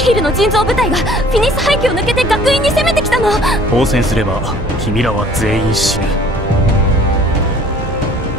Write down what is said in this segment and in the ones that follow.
ヒルの人造部隊がフィニス廃墟を抜けて学院に攻めてきたの。応戦すれば君らは全員死ぬ。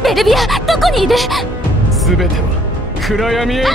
ベルビアどこにいる？全ては暗闇へ。帰い。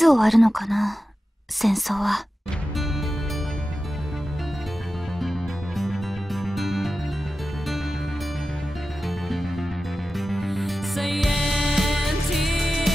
つ終わるのかな戦争は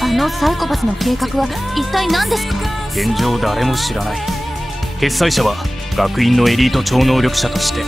あのサイコパスの計画は一体何ですか？現状誰も知らない。決裁者は学院のエリート超能力者として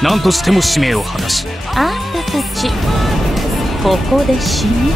何としても使命を果たしあんたたちここで死ぬ？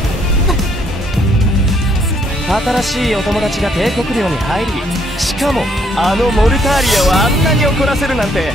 新しいお友達が帝国領に入りしかもあのモルターリアをあんなに怒らせるなんて。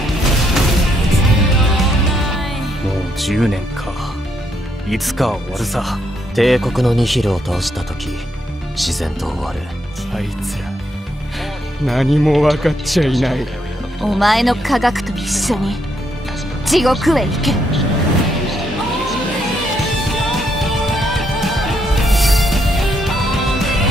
もう10年か。いつか終わるさ帝国のニヒルを倒した時自然と終わる。あいつら何も分かっちゃいない。お前の科学と一緒に地獄へ行け。どう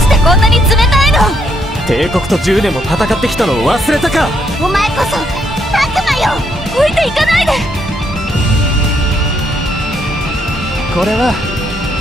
してこんなに冷たいの？帝国と10年も戦ってきたのを忘れたか。お前こそ悪魔よ置いていかないで。これは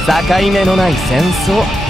境目のない戦争。